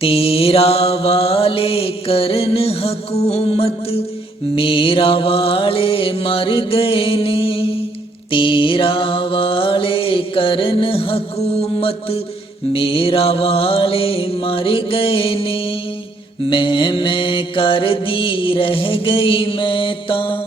ਤੇਰਾ ਵਾਲੇ ਕਰਨ ਹਕੂਮਤ, ਮੇਰਾ ਵਾਲੇ ਮਰ ਗਏ ਨੇ। ਤੇਰਾ ਵਾਲੇ ਕਰਨ ਹਕੂਮਤ, ਮੇਰਾ ਵਾਲੇ ਮਰ ਗਏ ਨੇ। ਮੈਂ ਮੈਂ ਕਰਦੀ ਰਹਿ ਗਈ ਮੈਂ ਤਾਂ,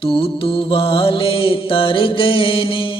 ਤੂੰ ਤੂੰ ਵਾਲੇ ਤਰ ਗਏ ਨੇ।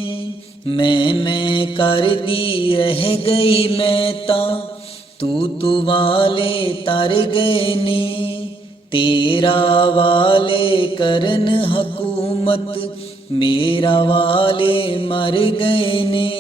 ਮੈਂ ਮੈਂ ਕਰਦੀ ਰਹਿ ਗਈ ਮੈਂ ਤਾਂ ਤੂੰ ਤੂੰ ਵਾਲੇ ਤਰ ਗਏ ਨੇ, ਤੇਰਾ ਵਾਲੇ ਕਰਨ ਹਕੂਮਤ, ਮੇਰਾ ਵਾਲੇ ਮਰ ਗਏ ਨੇ।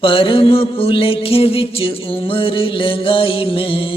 ਪਰਮ ਪੁਲੇਖੇ ਵਿੱਚ ਉਮਰ ਲੰਗਾਈ ਮੈਂ,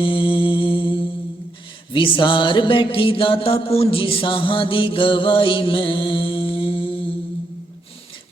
ਵਿਸਾਰ ਬੈਠੀ ਦਾਤਾ ਪੂੰਜੀ ਸਾਹਾਂ ਦੀ ਗਵਾਈ ਮੈਂ।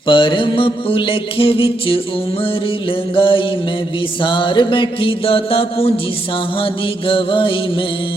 ਪਰਮ ਪੁਲੇਖੇ ਵਿੱਚ ਉਮਰ ਲੰਗਾਈ ਮੈਂ ਵਿਸਾਰ ਬੈਠੀ ਦਾਤਾ ਪੂੰਜੀ ਸਾਹਾਂ ਦੀ ਗਵਾਈ ਮੈਂ।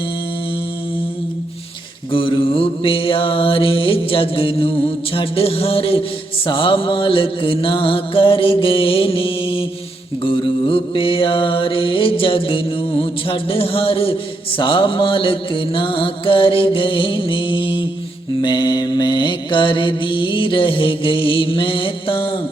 ਗੁਰੂ ਪਿਆਰੇ ਜਗ ਨੂੰ ਛੱਡ ਹਰ ਸਾ ਮਾਲਕ ਨਾ ਕਰ ਗਏ ਨੇ। ਗੁਰੂ ਪਿਆਰੇ ਜਗ ਨੂੰ ਛੱਡ ਹਰ ਸਾ ਮਾਲਕ ਨਾ ਕਰ ਗਏ ਨੇ। ਮੈਂ ਮੈਂ ਕਰਦੀ ਰਹਿ ਗਈ, ਮੈਂ ਤਾਂ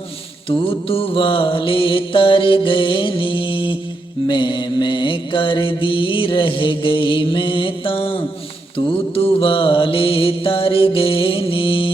ਤੂੰ ਤੂੰ ਵਾਲੇ ਤਰ ਗਏ ਨੇ। ਮੈਂ ਮੈਂ ਕਰਦੀ ਰਹਿ ਗਈ, ਮੈਂ ਤਾਂ ਤੂੰ ਤੂੰ ਵਾਲੇ ਤਰ ਗਏ ਨੇ।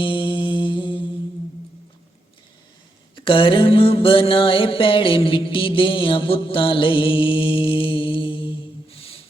ਕਰਮ ਬਣਾਏ ਪੈੜੇ ਮਿੱਟੀ ਦੇ ਬੁੱਤਾਂ ਲਈ।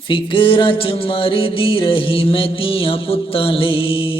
ਫਿਕਰਾਂ ਚ ਮਰਦੀ ਰਹੀ ਮੈਂ ਧੀਆਂ ਪੁੱਤਾਂ ਲਈ।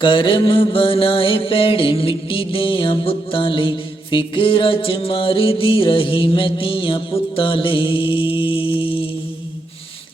ਕਰਮ ਬਣਾਏ ਪੈੜੇ ਮਿੱਟੀ ਦੇ ਬੁੱਤਾਂ ਲਈ। ਫਿਕਰਾਂ ਚ ਮਰਦੀ ਰਹੀ ਮੈਂ ਧੀਆਂ ਪੁੱਤਾਂ ਲਈ।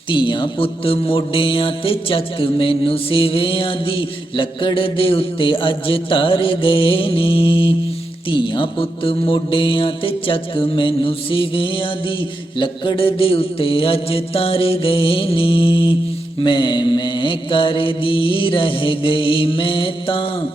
ਧੀਆਂ ਪੁੱਤ ਮੋਢਿਆਂ ਤੇ ਚੱਕ ਮੈਨੂੰ ਸਿਵਿਆਂ ਦੀ। ਲੱਕੜ ਦੇ ਉੱਤੇ ਅੱਜ ਤਾਰ ਗਏ ਨੇ। ਧੀਆਂ ਪੁੱਤ ਮੋਢਿਆਂ ਤੇ ਚੱਕ ਮੈਨੂੰ ਸਿਵਿਆਂ ਦੀ, ਲੱਕੜ ਦੇ ਉੱਤੇ ਅੱਜ ਧਰ ਗਏ ਨੇ। ਮੈਂ ਮੈਂ ਕਰਦੀ ਰਹਿ ਗਈ, ਮੈਂ ਤਾਂ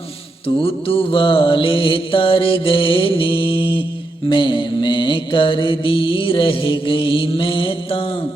ਤੂੰ ਤੂੰ ਵਾਲੇ ਤਰ ਗਏ ਨੇ। ਮੈਂ ਮੈਂ ਕਰਦੀ ਰਹਿ ਗਈ, ਮੈਂ ਤਾਂ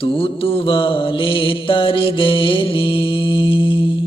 ਤੂੰ ਤੂੰ ਵਾਲੇ ਤਰ ਗਏ ਨੇ।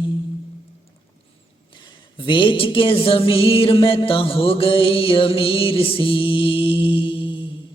ਵੇਚ ਕੇ ਜ਼ਮੀਰ ਮੈਂ ਤਾਂ ਹੋ ਗਈ ਅਮੀਰ ਸੀ।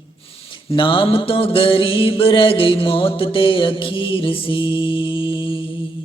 ਨਾਮ ਤੋਂ ਗਰੀਬ ਰਹਿ ਗਈ ਮੌਤ ਤੇ ਅਖੀਰ ਸੀ।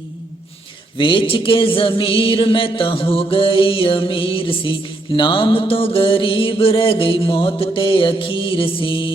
ਵੇਚ ਕੇ ਜ਼ਮੀਰ ਮੈਂ ਤਾਂ ਹੋ ਗਈ ਅਮੀਰ ਸੀ। ਨਾਮ ਤੋਂ ਗਰੀਬ ਰਹਿ ਗਈ ਮੌਤ ਤੇ ਅਖੀਰ ਸੀ।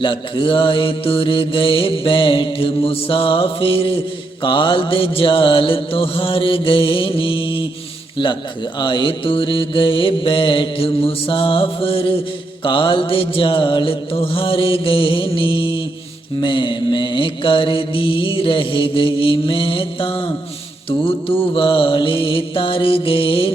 ਲੱਖ ਆਏ ਤੁਰ ਗਏ ਬੈਠ ਮੁਸਾਫਿਰ ਕਾਲ ਦੇ ਜਾਲ ਤੋਂ ਹਰ ਗਏ ਨੇ। ਲੱਖ ਆਏ ਤੁਰ ਗਏ, ਬੈਠ ਮੁਸਾਫ਼ਰ। ਕਾਲ ਦੇ ਜਾਲ ਤੋਂ ਹਰ ਗਏ ਨੇ। ਮੈਂ ਮੈਂ ਕਰਦੀ ਰਹਿ ਗਈ ਮੈਂ ਤਾਂ। ਤੂੰ ਤੂੰ ਵਾਲੇ ਤਰ ਗਏ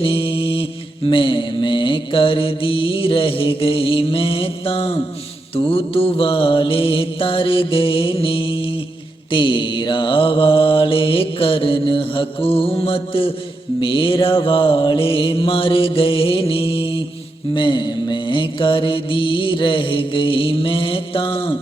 ਨੇ। ਮੈਂ ਮੈਂ ਕਰਦੀ ਰਹਿ ਗਈ ਮੈਂ ਤਾਂ। ਤੂੰ ਤੂੰ ਵਾਲੇ ਤਰ ਗਏ ਨੇ। ਤੇਰਾ ਵਾਲੇ ਕਰਨ ਹਕੂਮਤ, ਮੇਰਾ ਵਾਲੇ ਮਰ ਗਏ ਨੇ। ਮੈਂ ਮੈਂ ਕਰਦੀ ਰਹਿ ਗਈ ਮੈਂ ਤਾਂ,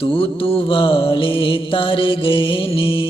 ਤੂੰ ਤੂੰ ਵਾਲੇ ਤਰ ਗਏ ਨੇ।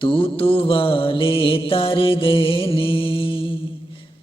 ਤੂੰ ਤੂੰ ਵਾਲੇ ਤਰ ਗਏ ਨੇ।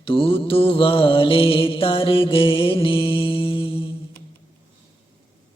ਤੂੰ ਤੂੰ ਵਾਲੇ ਤਰ ਗਏ ਨੇ।